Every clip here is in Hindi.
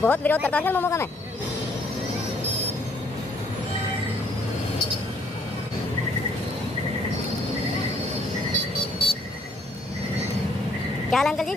बहुत विरोध करता हूँ मोमो का मैं। क्या हाल है अंकल जी?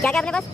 क्या क्या अपने पास?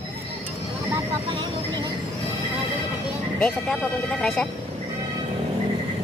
देख सकते हैं आप पॉपकॉर्न कितना फ्रेश है।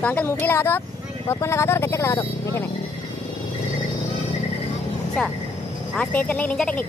तो अंकल मूंगफली लगा दो आप। पॉपकॉर्न लगा दो और गज्जक लगा दो मीठे में। अच्छा आज तेज करने की निंजा टेक्निक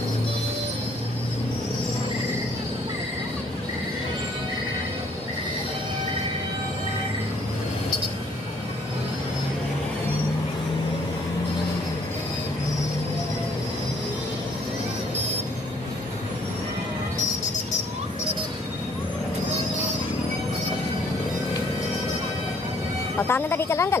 और धंधा ठीक चल अंकल।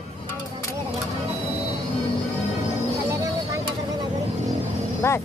बस।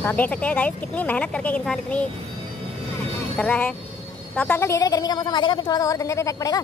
तो आप देख सकते हैं गाइस कितनी मेहनत करके इंसान इतनी कर रहा है। तो अब तो अंकल धीरे धीरे गर्मी का मौसम आ जाएगा, फिर थोड़ा सा और धंधे पे इफ़ेक्ट पड़ेगा।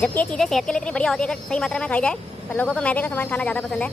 जबकि ये चीज़ें सेहत के लिए इतनी बढ़िया होती है, अगर सही मात्रा में खाई जाए, पर लोगों को मैदे का सामान खाना ज़्यादा पसंद है।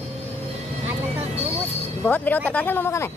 बहुत विरोध करता हूँ मोमो का मैं?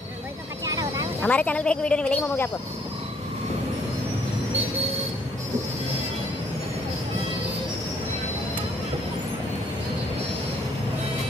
हमारे चैनल पे एक वीडियो नहीं मिलेगी मोमो की आपको?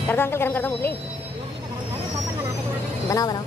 कर दो अंकल, गरम कर दो मूंगफली। बनाओ बनाओ।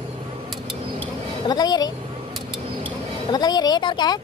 तो मतलब ये रे तो मतलब ये रेत और क्या है?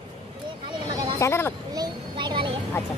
सेंधा नमक? अच्छा।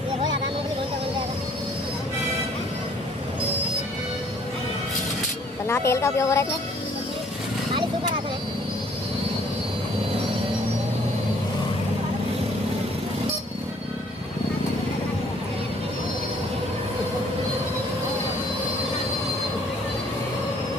तो ना तेल का उपयोग हो रहा है इसमें?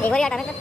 एक बार हटाना सर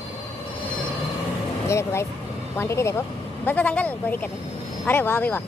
ये देखो गाइस क्वांटिटी देखो। बस बस अंकल, कोई दिक्कत नहीं। अरे वाह भाई वाह।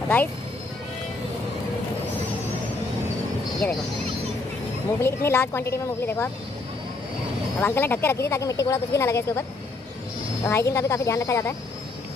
तो गाइस ये देखो। मूंगफली कितनी लार्ज क्वांटिटी में मूंगफली देखो आप। अब अंकल ने ढक के रखी थी ताकि मिट्टी, कूड़ा कुछ भी ना लगे इसके ऊपर। तो हाइजीन का भी काफ़ी ध्यान रखा जाता है।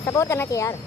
सपोर्ट करना चाहिए यार।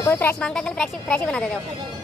तो कोई फ्रेश माँगता है फ्रेश फ्रेश ही बना देते हो।